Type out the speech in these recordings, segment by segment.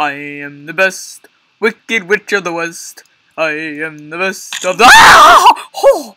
I am the best, wicked witch of the west. I am the best of the. Ah! Oh!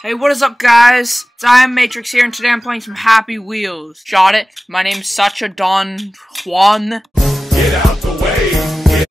Hey, what is up, guys? It's I am Matrix here, and today I'm playing some Happy Wheels. Shot it. My name's Sacha Don Juan. Get out the way. Get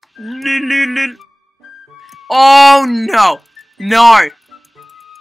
Oh no! No!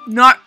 Not.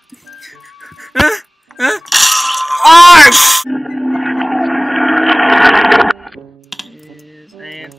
Uh,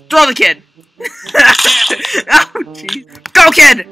Throw the kid! oh, jeez. Go, kid!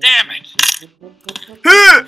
Damn it. oh,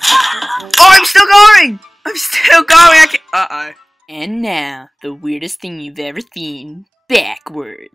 I'm still going! I'm still going! I can't. Uh oh. And now, the weirdest thing you've ever seen backward.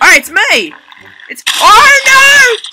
Alright, it's me! It's. Oh no!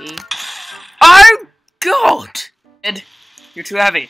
Okay. Oh god! Ed, you're too heavy.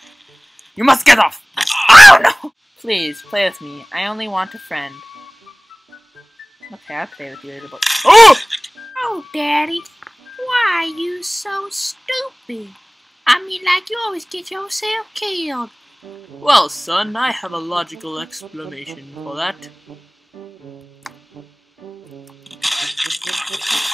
You must get off! Oh no! Please, play with me. I only want a friend. Okay, I'll play with you, little boy. Oh! Oh, Daddy, why are you so stupid? I mean, like, you always get yourself killed. Well, son, I have a logical explanation for that.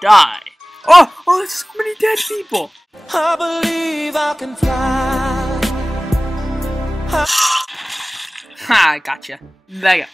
Die. Oh, oh, there's so many dead people. I believe I can fly. Ha, ah, I gotcha. There you go.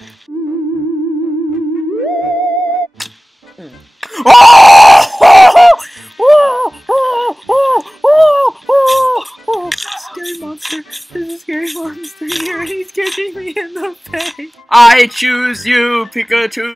Oh! Oh! Oh! Oh! Oh! Oh! Oh! Scary monster. There's a scary monster here and he's kicking me in the face. I choose you, Pikachu.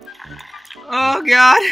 Oh god.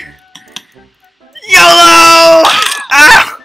YOLO! Ah!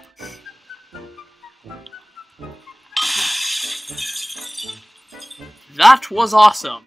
That was awesome.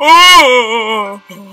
Oh!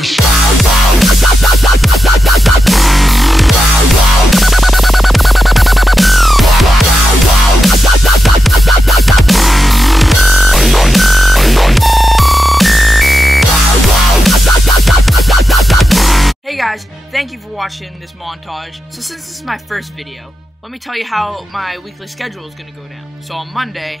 Guys, thank you for watching this montage. So since this is my first video, let me tell you how my weekly schedule is going to go down. So on Monday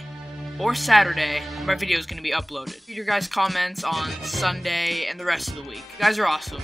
or Saturday, my video is going to be uploaded. Read your guys' comments on Sunday and the rest of the week. You guys are awesome.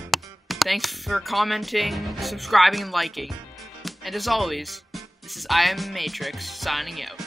Thanks for commenting, subscribing, and liking. And as always, this is I Am Matrix signing out.